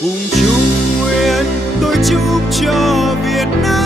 cùng chung nguyện tôi chúc cho Việt Nam.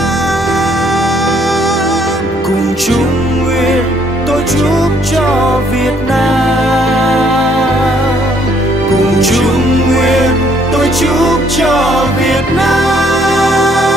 Cùng chung nguyện tôi chúc cho Việt Nam. Cùng chung nguyện tôi chúc cho Việt Nam.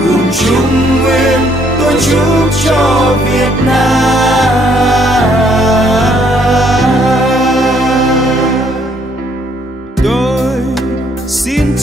Cùng chung nguyện tôi chúc cho Việt Nam.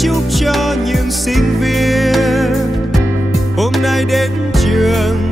Chúc cho những sinh viên. Hôm nay đến trường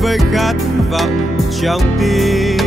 với khát vọng trong tim.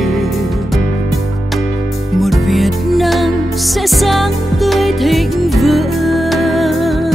Một Việt Nam sẽ sáng tươi thịnh vượng.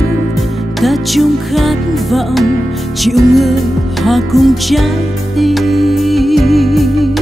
Ta chung khát vọng chịu người hòa cùng trái tim.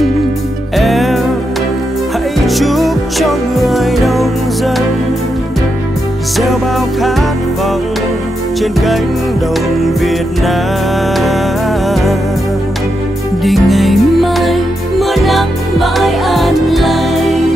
Em hãy chúc cho người gieo bao khát vọng trên cánh đồng Việt Nam. Để ngày mai mưa nắng mãi an lành,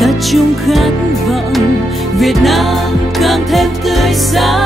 ta chung khát vọng Việt Nam càng thêm tươi sáng.